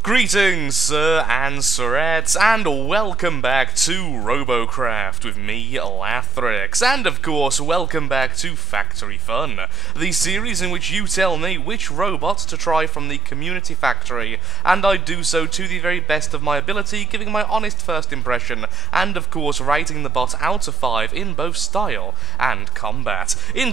Greetings, sir and sirettes, and welcome back to Robocraft with me, Lathrix, and of course, welcome back to Factory Fun, the series in which you tell me which robots to try from the Community Factory, and I do so to the very best of my ability, giving my honest first impression, and of course, rating the bot out of 5 in both style and combat. In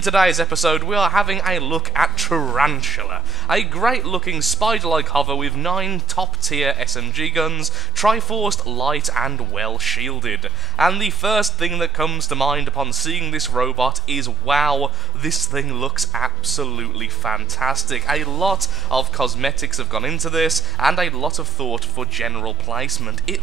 today's episode, we are having a look at Tarantula, a great looking spider-like hover with 9 top tier SMG guns, Triforced, light, and well shielded. And the first thing that comes to mind upon seeing this robot is wow, this thing looks absolutely fantastic. A lot of cosmetics have gone into this, and a lot of thought for general placement. It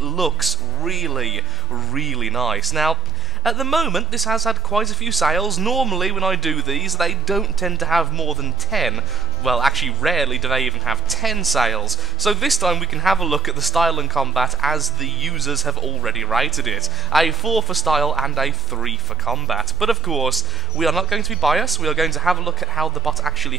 looks really, really nice. Now, at the moment, this has had quite a few sales. Normally, when I do these, they don't tend to have more than 10. Well, actually, rarely do they even have 10 sales. So this time we can have a look at the style and combat as the users have already rated it. A 4 for style and a 3 for combat. But of course, we are not going to be biased. We are going to have a look at how the bot actually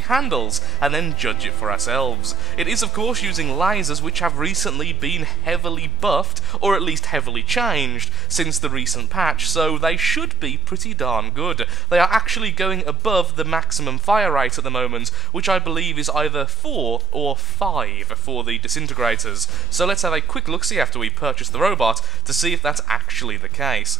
handles and then judge it for ourselves. It is, of course, using lasers which have recently been heavily buffed, or at least heavily changed, since the recent patch, so they should be pretty darn good. They are actually going above the maximum fire rate at the moment, which I believe is either 4 or 5 for the disintegrators. So let's have a quick look-see after we purchase the robot to see if that's actually the case.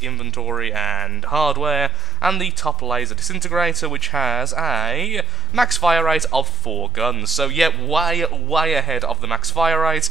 Inventory and hardware, and the top laser disintegrator, which has a max fire rate of 4 guns. So yeah, way, way ahead of the max fire rate.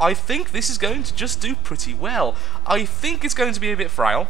I think this is going to just do pretty well. I think it's going to be a bit frail.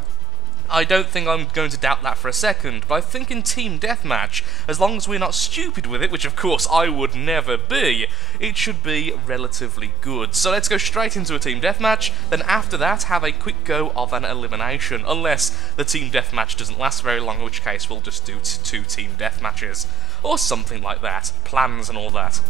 I don't think I'm going to doubt that for a second, but I think in Team Deathmatch, as long as we're not stupid with it, which of course I would never be, it should be relatively good. So let's go straight into a Team Deathmatch, then after that have a quick go of an elimination, unless the Team Deathmatch doesn't last very long, in which case we'll just do two Team Deathmatches, or something like that, plans and all that.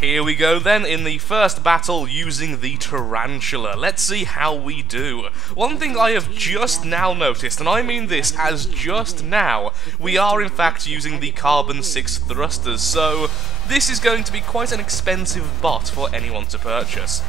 Here we go then in the first battle using the Tarantula. Let's see how we do. One thing I have just now noticed, and I mean this as just now, we are in fact using the Carbon 6 thrusters, so this is going to be quite an expensive bot for anyone to purchase.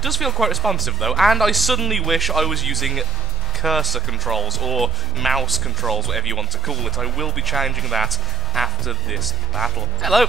Does feel quite responsive though, and I suddenly wish I was using cursor controls or mouse controls, whatever you want to call it. I will be changing that after this battle. Hello!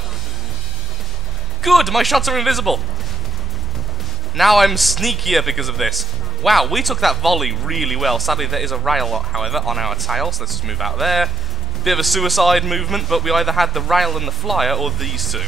Good, my shots are invisible. Now I'm sneakier because of this. Wow, we took that volley really well. Sadly, there is a rail, however, on our tail, so let's just move out there. Bit of a suicide movement, but we either had the rail and the flyer, or these two.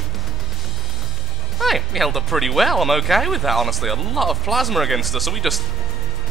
Hey, we held up pretty well. I'm okay with that, honestly. A lot of plasma against us, so we just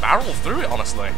barreled through it, honestly.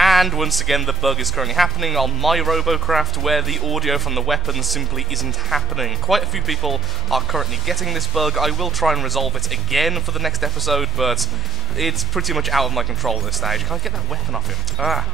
And once again, the bug is currently happening on my Robocraft, where the audio from the weapons simply isn't happening. Quite a few people are currently getting this bug. I will try and resolve it again for the next episode, but it's pretty much out of my control at this stage. Can I get that weapon off him? Ah.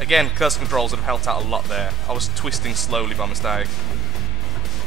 Again, cursor controls would have helped out a lot there. I was twisting slowly by mistake.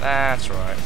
That's right.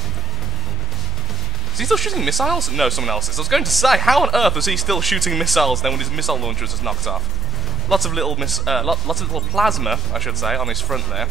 Is he still shooting missiles? No, someone else is. I was going to say, how on earth is he still shooting missiles then when his missile launcher is knocked off? Lots of little miss, uh, lots of little plasma, I should say, on his front there.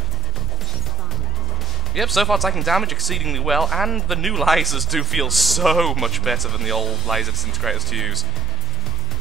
Yep, so far taking damage exceedingly well, and the new lasers do feel so much better than the old laser disintegrators to use.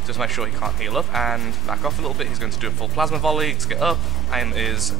Just make sure he can't heal up, and back off a little bit. He's going to do a full plasma volley. Let's get up. Aim is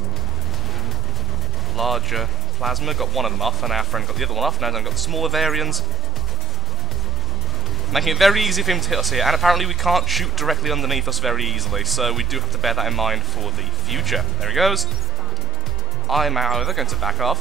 larger plasma. Got one of them off, and our friend got the other one off. Now I've got the smaller variants making it very easy for him to hit us here, and apparently we can't shoot directly underneath us very easily, so we do have to bear that in mind for the future. There he goes. I'm, however, going to back off.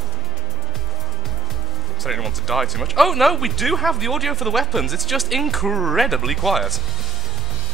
So I don't want to die too much. Oh, no, we do have the audio for the weapons. It's just incredibly quiet.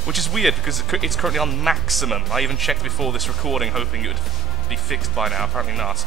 Which is weird, because it's currently on maximum. I even checked before this recording, hoping it would be fixed by now. Apparently not.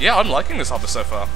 Yeah, I'm liking this hover so far.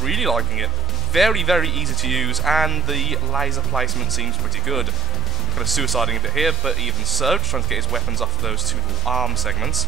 Really liking it very, very easy to use, and the laser placement seems pretty good. Kind of suiciding a bit here, but even so, just trying to get his weapons off those two little arm segments.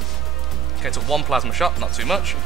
Okay, took one plasma shot, not too much.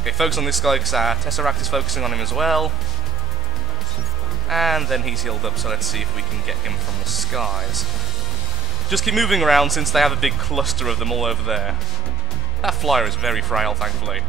Okay, focus on this guy because our Tesseract is focusing on him as well. And then he's healed up, so let's see if we can get him from the skies. Just keep moving around since they have a big cluster of them all over there. That flyer is very frail, thankfully.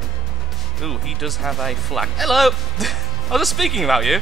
Ooh, he does have a flag. Hello! I was just speaking about you.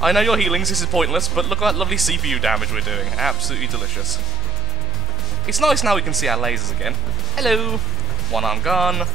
I know your healings, this is pointless, but look at that lovely CPU damage we're doing. Absolutely delicious. It's nice now we can see our lasers again. Hello! One arm gun,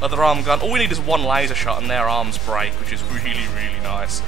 Other arm gun. All we need is one laser shot and their arms break, which is really, really nice.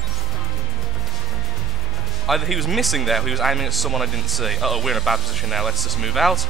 Either he was missing there or he was aiming at someone I didn't see. Uh oh we're in a bad position now. Let's just move out.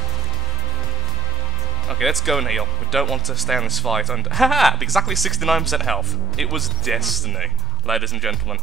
Okay, let's go heal. We don't want to stay on this fight. And haha, exactly 69% health. It was destiny, ladies and gentlemen.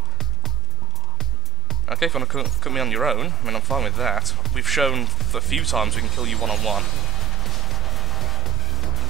Okay, if you want to cut me on your own, I mean, I'm fine with that. We've shown a few times we can kill you one-on-one. -on -one.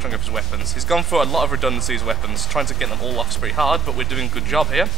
Trying to go for his weapons. He's gone for a lot of redundancies weapons, trying to get them all off pretty hard, but we're doing a good job here.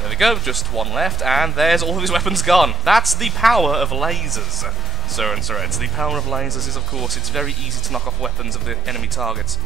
There we go, just one left, and there's all of his weapons gone. That's the power of lasers, sir and sirettes. The power of lasers is, of course, it's very easy to knock off weapons of the enemy targets.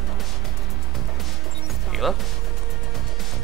Healer.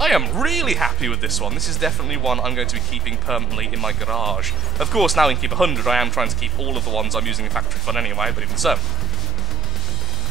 I am really happy with this one. This is definitely one I'm going to be keeping permanently in my garage. Of course, now in Keep 100, I am trying to keep all of the ones I'm using in Factory Fun anyway, but even so.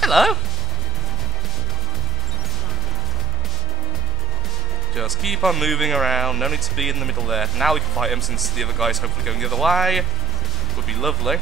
Hello! Just keep on moving around, no need to be in the middle there. Now we can fight him since the other guy's hopefully going the other way. Would be lovely.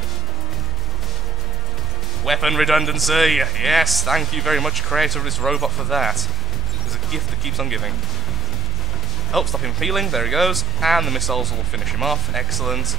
Weapon redundancy! Yes, thank you very much, creator of this robot, for that It's a gift that keeps on giving. Oh, stop him feeling. There he goes. And the missiles will finish him off. Excellent.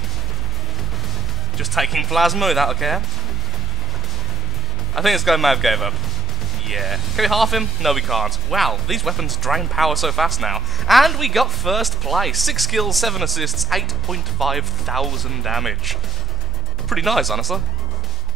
Just taking plasma without a care. I think this guy may have gave up. Yeah. Can we half him? No, we can't. Wow, these weapons drain power so fast now. And we got first place. 6 kills, 7 assists, 8.5 thousand damage. Pretty nice, honestly.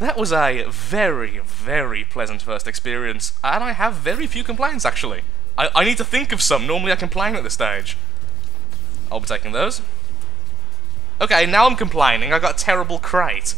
That was a very, very pleasant first experience, and I have very few complaints, actually. I, I need to think of some. Normally I complain at this stage. I'll be taking those. Okay, now I'm complaining. I got a terrible crate.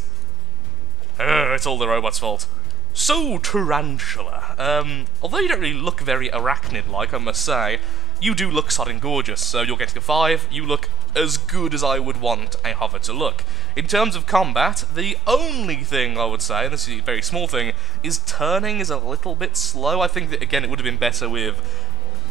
Ugh, it's all the robot's fault. So, Tarantula. Um, although you don't really look very arachnid-like, I must say, you do look sodden gorgeous, so you're getting a 5. You look as good as I would want a hover to look. In terms of combat, the only thing I would say, and this is a very small thing, is turning is a little bit slow. I think that, again, it would have been better with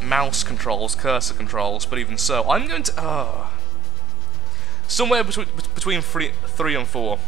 mouse controls, cursor controls, but even so, I'm going to... Uh, somewhere between, between three, 3 and 4.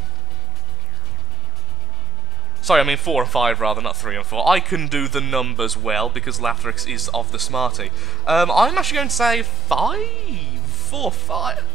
Sorry, I mean 4 and 5 rather, not 3 and 4. I can do the numbers well because Lathrix is of the smarty. Um, I'm actually going to say 5? 4, 5?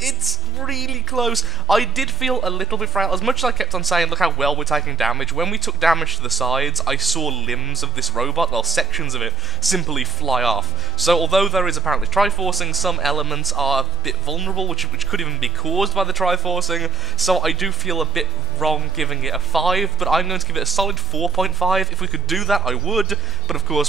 It's really close. I did feel a little bit frail. As much as I kept on saying, look how well we're taking damage, when we took damage to the sides, I saw limbs of this robot, well, sections of it, simply fly off. So although there is apparently Triforcing, some elements are a bit vulnerable, which, which could even be caused by the Triforcing, so I do feel a bit wrong giving it a 5, but I'm going to give it a solid 4.5. If we could do that, I would, but of course,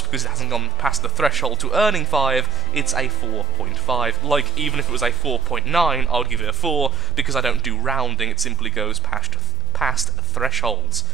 because it hasn't gone past the threshold to earning 5, it's a 4.5. Like, even if it was a 4.9, I would give it a 4 because I don't do rounding, it simply goes past, past thresholds.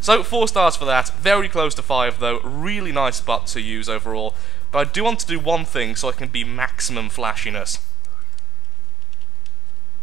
So 4 stars for that, very close to 5 though, really nice spot to use overall, but I do want to do one thing so I can be maximum flashiness.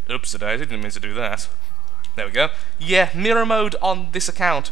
Oops, I didn't mean to do that. There we go. Yeah, mirror mode on this account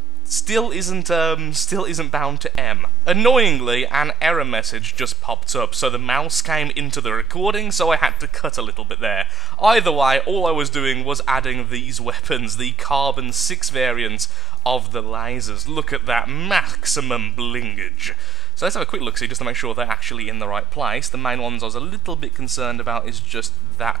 still isn't um, still isn't bound to M. Annoyingly, an error message just popped up, so the mouse came into the recording, so I had to cut a little bit there. Either way, all I was doing was adding these weapons, the Carbon 6 variants of the lasers. Look at that maximum blingage. So let's have a quick look see just to make sure they're actually in the right place. The main ones I was a little bit concerned about is just that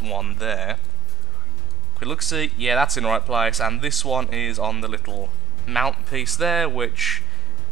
one there. Quick look see, yeah that's in the right place, and this one is on the little mount piece there, which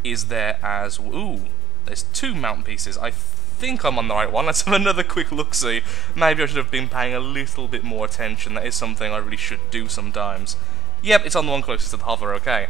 is there as... Ooh, there's two mount pieces. I think I'm on the right one. Let's have another quick look-see. Maybe I should have been paying a little bit more attention. That is something I really should do sometimes. Yep, it's on the one closest to the hover, okay.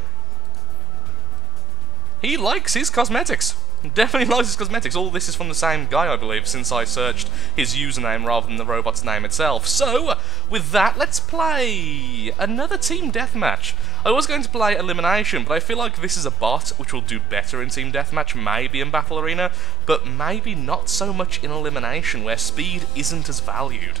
He likes his cosmetics. Definitely likes his cosmetics. All this is from the same guy, I believe, since I searched his username rather than the robot's name itself. So, with that, let's play another team deathmatch. I was going to play Elimination, but I feel like this is a bot which will do better in Team Deathmatch, maybe in Battle Arena, but maybe not so much in Elimination, where speed isn't as valued.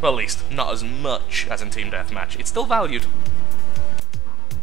Well, at least, not as much as in Team Deathmatch. It's still valued.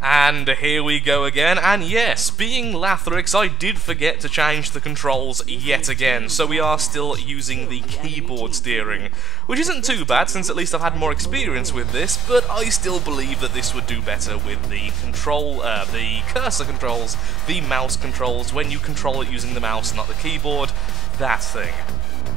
And here we go again, and yes, being Lathrix, I did forget to change the controls yet again, so we are still using the keyboard steering, which isn't too bad since at least I've had more experience with this, but I still believe that this would do better with the control, uh, the cursor controls, the mouse controls, when you control it using the mouse, not the keyboard, that thing.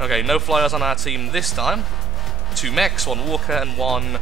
Okay, no flyers on our team this time. Two mechs, one walker, and one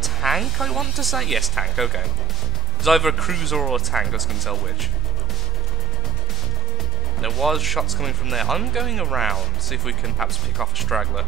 tank, I want to say? Yes, tank, okay. It's either a cruiser or a tank, I can tell which. There was shots coming from there. I'm going around, see if we can perhaps pick off a straggler.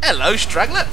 Hello, straggler!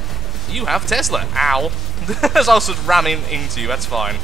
You have Tesla. Ow. As I was just ramming into you, that's fine.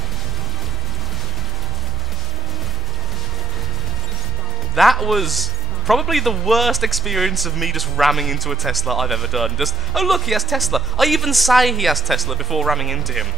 That was probably the worst experience of me just ramming into a Tesla I've ever done. Just, oh look, he has Tesla. I even say he has Tesla before ramming into him.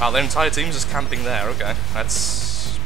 Wow, their entire team's just camping there, okay. That's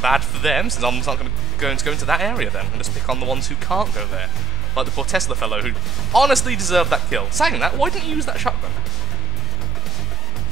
bad for them, since I'm not going to, going to go into that area then, and just pick on the ones who can't go there. Like the poor Tesla fellow who honestly deserved that kill. Saying that, why didn't you use that shotgun?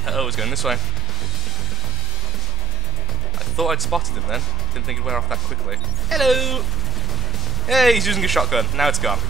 Uh oh, going this way. I thought I'd spotted him then. Didn't think he'd wear off that quickly. Hello! Hey, he's using a shotgun. Now it's gone.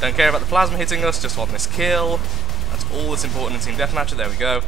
Don't care about the plasma hitting us, just want this kill. That's all that's important in Team Deathmatch. There we go.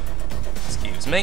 Excuse me.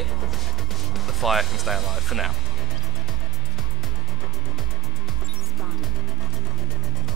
The fire can stay alive for now.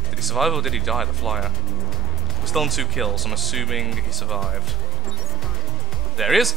Did he survive or did he die, the flyer? We're still on two kills, I'm assuming he survived. There he is!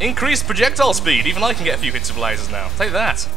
Increased projectile speed! Even I can get a few hits of lasers now. Take that!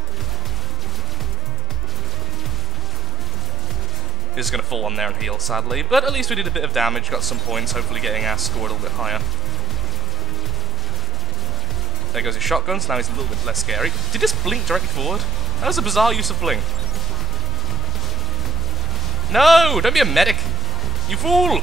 He's just going to fall on there and heal, sadly. But at least we did a bit of damage, got some points, hopefully getting our score a little bit higher. There goes his shotgun, so now he's a little bit less scary. Did he just blink directly forward? That was a bizarre use of blink. No! Don't be a medic! You fool!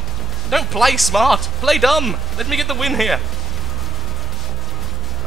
Don't play smart! Play dumb! Let me get the win here!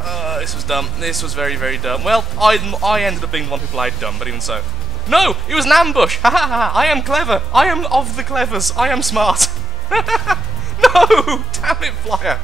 Uh, this was dumb. This was very, very dumb. Well, I, I ended up being the one who played dumb, but even so. No! It was an ambush! Ha ha ha! I am clever! I am of the clevers! I am smart! no! Damn it, Flyer!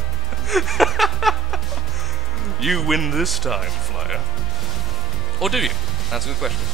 You win this time, Flyer. Or do you? That's a good question.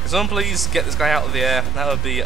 Can someone please get this guy out of the air? That would be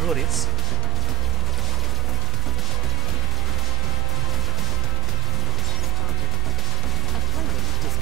glorious.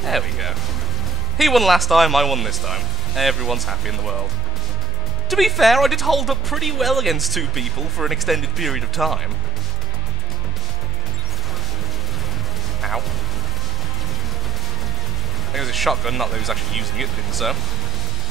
There we go. He won last time, I won this time. Everyone's happy in the world. To be fair, I did hold up pretty well against two people for an extended period of time. His shotgun, not that he was actually using it, didn't so.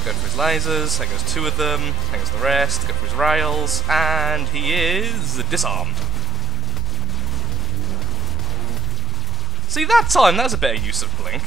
Go for his lasers, there goes two of them, there goes the rest, go for his rails, and he is disarmed. See, that time, that was a better use of Blink.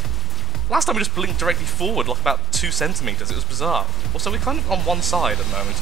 Last time we just blinked directly forward, like about two centimetres, it was bizarre. Also, we're kind of on one side at the moment.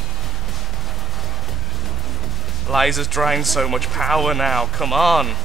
Lasers drain so much power now, come on.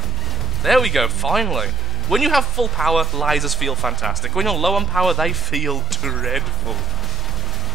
There we go, finally. When you have full power, lasers feel fantastic. When you're low on power, they feel dreadful.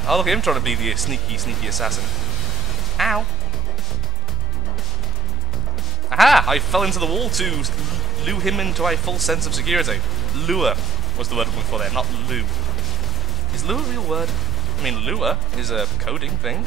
Oh, look at him trying to be the sneaky, sneaky assassin. Ow. Aha! I fell into the wall to lure him into a full sense of security. Lure was the word I'm looking for there, not lure. Is lure a real word? I mean, Lua is a coding thing.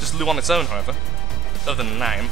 Just lure on its own, however. Other than name.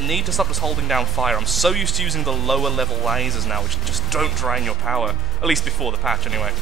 Need to stop just holding down fire. I'm so used to using the lower level lasers now, which just don't drain your power. At least before the patch, anyway.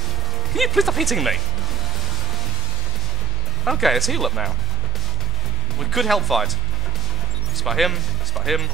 Can you please stop hitting me? Okay, let's heal up now. We could help fight. Spot him, spot him.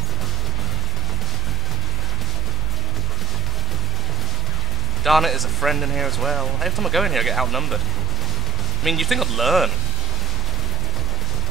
Darn it, there's a friend in here as well. Every time I go in here, I get outnumbered. I mean, you'd think I'd learn.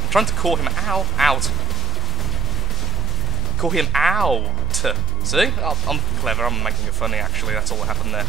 I'm trying to call him out. Out call him out. See? Oh, I'm clever, I'm making it funny actually, that's all that happened there.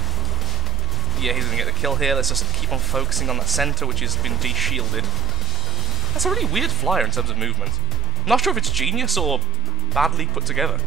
Yeah, he's gonna get the kill here, let's just keep on focusing on that center which has been de-shielded. That's a really weird flyer in terms of movement. Not sure if it's genius or badly put together.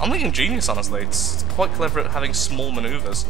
I'm thinking genius honestly, it's quite clever at having small maneuvers.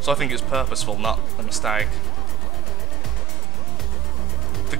So I think it's purposeful, not a mistake.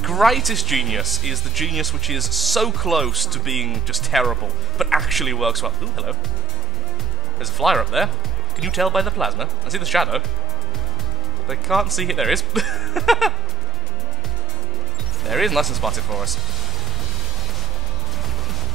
Greatest genius is the genius which is so close to being just terrible, but actually works well. Ooh, hello. There's a flyer up there. Can you tell by the plasma? I see the shadow. They can't see it. There is. there is nice and spotted for us.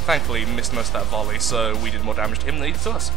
Thankfully, missed most of that volley, so we did more damage to him than he did to us.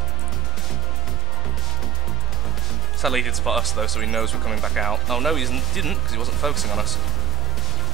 Sadly, he did spot us, though, so he knows we're coming back out. Oh, no, he didn't, because he wasn't focusing on us.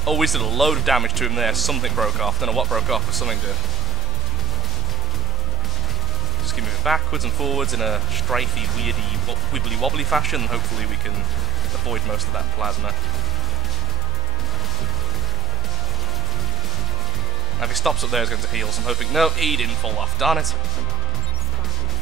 We did a load of damage to him there. Something broke off. Don't know what broke off, but something did. Just keep moving backwards and forwards in a strafey, weirdy, wibbly wobbly fashion, hopefully we can avoid most of that plasma. Now if he stops up there, he's going to heal, so I'm hoping... No, he didn't fall off, darn it.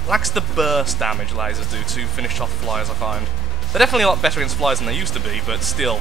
Lacks the burst damage lasers do to finish off flyers, I find. They're definitely a lot better against flyers than they used to be, but still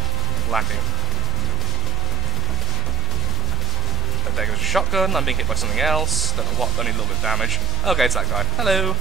lacking. There goes a shotgun, I'm being hit by something else. Don't know what, only a little bit of damage. Okay, it's that guy. Hello!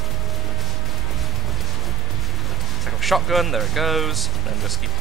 Take off shotgun, there it goes. Then just keep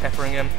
peppering him.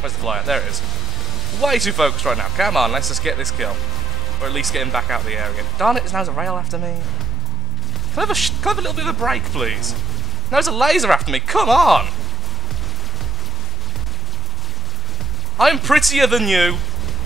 Where's the flyer? There it is. Way too focused right now. Come on, let's just get this kill. Or at least get him back out of the area. Darn it, now there's a rail after me. Can I, have a can I have a little bit of a break, please? Now there's a laser after me. Come on! I'm prettier than you.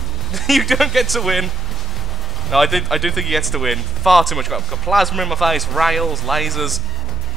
you don't get to win. No, I did. I do think he gets to win. Far too much. Got, got plasma in my face, rails, lasers.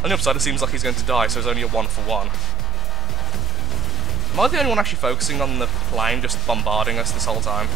On the upside, it seems like he's going to die, so it's only a one for one. Am I the only one actually focusing on the plane just bombarding us this whole time?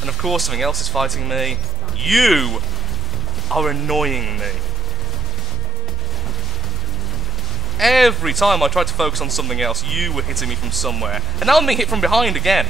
And of course something else is fighting me. You are annoying me. Every time I tried to focus on something else, you were hitting me from somewhere. And now I'm being hit from behind again.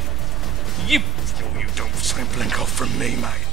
You... You don't blink off from me, mate.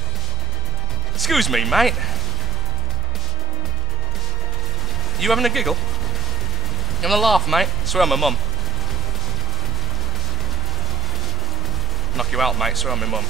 Excuse me, mate. You having a giggle? You having a laugh, mate? I swear I'm my mum. knock you out, mate. Sorry, I'm my mum.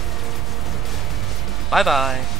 Bye-bye.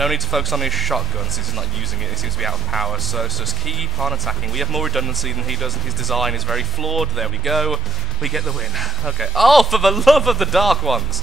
No need to focus on his shotgun since he's not using it, he seems to be out of power, so just keep on attacking. We have more redundancy than he does, his design is very flawed, there we go. We get the win. Okay. Oh, for the love of the Dark Ones!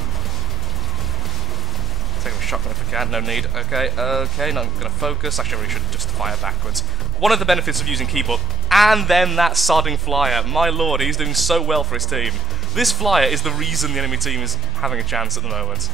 Take a shotgun if we can, no need. Okay, okay, not gonna focus. Actually, we should just fire backwards. One of the benefits of using Keep Up, and then that sodding flyer. My lord, he's doing so well for his team. This flyer is the reason the enemy team is having a chance at the moment.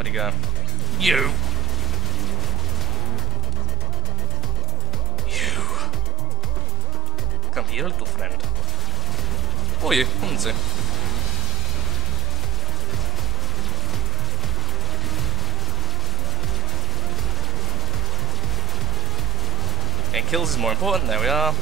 Where'd he go? You! You! Come here, little friend. Or you, see. Getting kills is more important. There we are.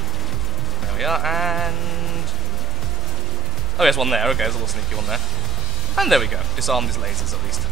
There we are, and... Oh, there's one there. Okay, there's a little sneaky one there. And there we go. Disarmed his lasers, at least.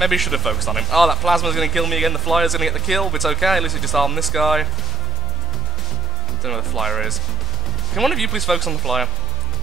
Maybe should have focused on him. Oh, that plasma's going to kill me again. The flyer's going to get the kill, but it's okay. At least we disarmed this guy. Don't know where the flyer is. Can one of you please focus on the flyer?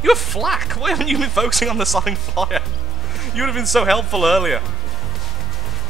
You have flak! Why haven't you been focusing on the sign flyer? You would have been so helpful earlier.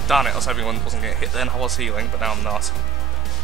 Darn it, I was hoping one wasn't getting hit then. I was healing, but now I'm not.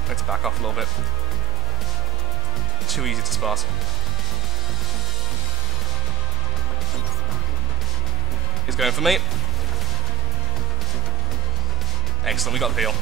I need to back off a little bit. Too easy to spot. He's going for me. Excellent, we got the peel.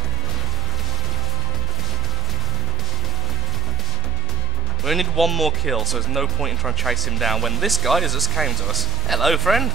We only need one more kill, so there's no point in trying to chase him down when this guy just came to us. Hello, friend.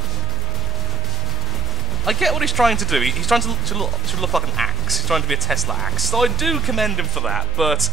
I get what he's trying to do. He's trying to look, to look, to look like an axe. He's trying to be a Tesla axe. So I do commend him for that, but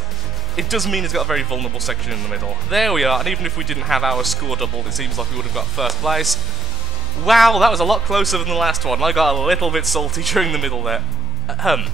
it does mean he's got a very vulnerable section in the middle. There we are, and even if we didn't have our score doubled, it seems like we would have got first place. Wow, that was a lot closer than the last one. I got a little bit salty during the middle there. Ahem.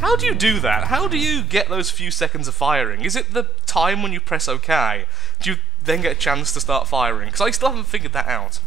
How do you do that? How do you get those few seconds of firing? Is it the time when you press OK? Do you then get a chance to start firing? Because I still haven't figured that out.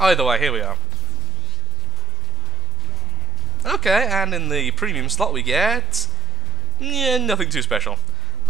Either way, here we are. Okay, and in the premium slot we get... Yeah, nothing too special.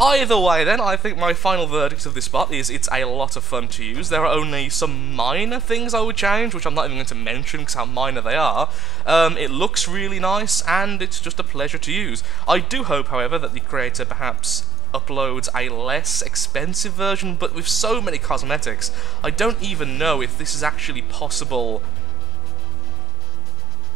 Either way then, I think my final verdict of this bot is it's a lot of fun to use. There are only some minor things I would change, which I'm not even going to mention because how minor they are. Um, it looks really nice, and it's just a pleasure to use. I do hope, however, that the creator perhaps uploads a less expensive version, but with so many cosmetics, I don't even know if this is actually possible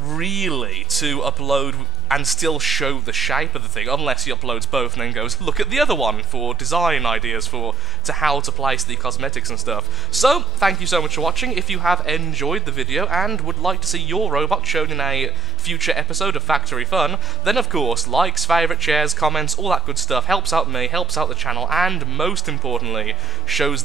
really to upload and still show the shape of the thing, unless he uploads both and then goes, look at the other one for design ideas for to how to place the cosmetics and stuff. So, thank you so much for watching. If you have enjoyed the video and would like to see your robot shown in a future episode of Factory Fun, then of course, likes, favourite, shares, comments, all that good stuff helps out me, helps out the channel, and most importantly, shows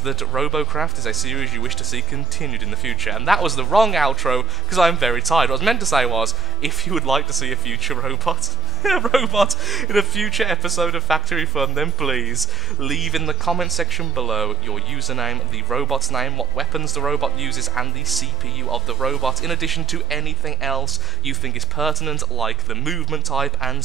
that Robocraft is a series you wish to see continued in the future. And that was the wrong outro, because I'm very tired. What I was meant to say was, if you would like to see a future robot, robot in a future episode of Factory Fun, then please leave in the comment section below your username, the robot's name, what weapons the robot uses, and the CPU of the robot, in addition to anything else you think is pertinent, like the movement type and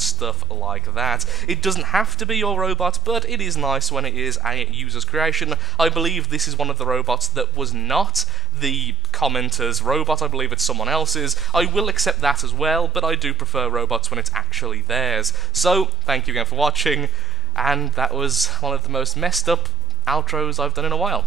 stuff like that. It doesn't have to be your robot, but it is nice when it is a user's creation. I believe this is one of the robots that was not the commenter's robot, I believe it's someone else's. I will accept that as well, but I do prefer robots when it's actually theirs. So, thank you again for watching, and that was one of the most messed up outros I've done in a while.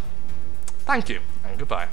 Thank you, and goodbye.